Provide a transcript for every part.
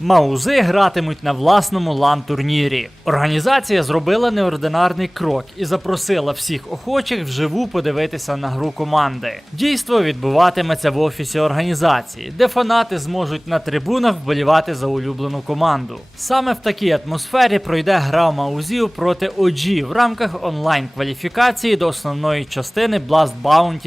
Маузи гратимуть на власному лан-турнірі. Організація зробила неординарний крок і запросила всіх охочих вживу подивитися на гру команди. Дійство відбуватиметься в офісі організації, де фанати зможуть на трибунах вболівати за улюблену команду. Саме в такій атмосфері пройде гра маузів проти OG в рамках онлайн кваліфікації до основної частини Blast Bounty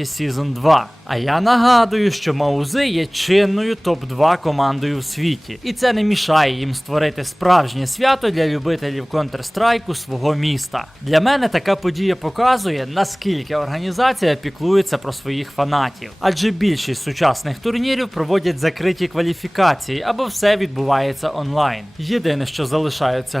Season 2. А я нагадую, що Маузи є чинною топ-2 командою в світі, і це не мішає їм створити справжнє свято для любителів Counter-Strike свого міста. Для мене така подія показує, наскільки організація піклується про своїх фанатів, адже більшість сучасних турнірів проводять закриті кваліфікації або все відбувається онлайн. Єдине, що залишається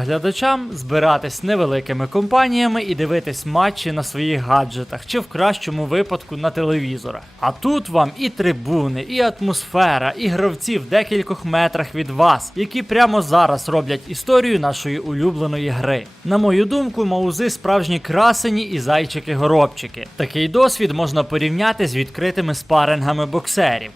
глядачам, збиратись невеликими компаніями і дивитись матчі на своїх гаджетах чи в кращому випадку на телевізорах. А тут вам і трибуни, і атмосфера, і гравці в декількох метрах від вас, які прямо зараз роблять історію нашої улюбленої гри. На мою думку, маузи справжні красені і зайчики-горобчики. Такий досвід можна порівняти з відкритими спарингами боксерів,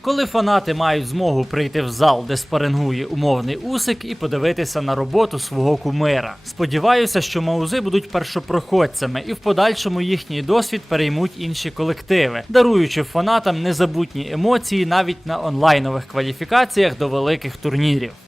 коли фанати мають змогу прийти в зал, де спарингує умовний усик, і подивитися на роботу свого кумира. Сподіваюся, що маузи будуть першопроходцями, і в подальшому їхній досвід переймуть інші колективи, даруючи фанатам незабутні емоції навіть на онлайнових кваліфікаціях до великих турнірів.